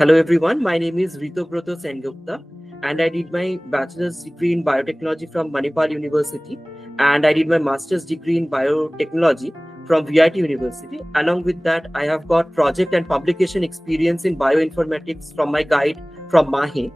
Hello everyone, my name is Ritobrata Sengupta and I did my bachelor's degree in biotechnology from Manipal University and I did my master's degree in biotechnology from VIT University. Along with that, I have got project and publication experience in bioinformatics from my guide from MAHE.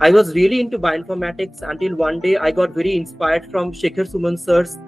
I was really into bioinformatics until one day I got very inspired from Shekhar Suman sir's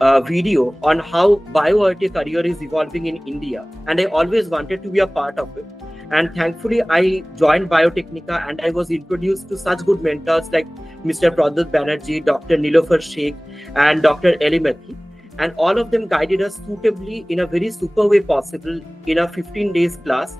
uh, video on how BioIoT career is evolving in India. And I always wanted to be a part of it. And thankfully, I joined Biotecnika and I was introduced to such good mentors like Mr. Pradut Banerjee, Dr. Nilofar Sheikh, and Dr. Elimethi. And all of them guided us suitably in a very super way possible in a 15 days class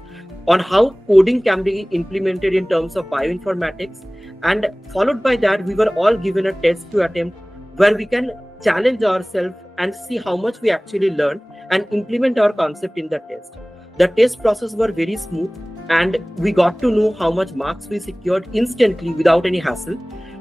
on how coding can be implemented in terms of bioinformatics. And followed by that, we were all given a test to attempt where we can challenge ourselves and see how much we actually learn and implement our concept in the test. The test process were very smooth and we got to know how much marks we secured instantly without any hassle.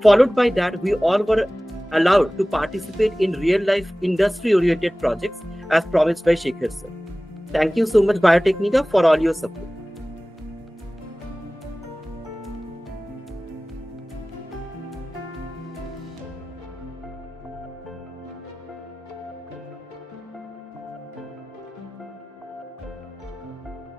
Followed by that, we all were allowed to participate in real life industry oriented projects as promised by Shekhar sir. Thank you so much Biotecnika for all your support.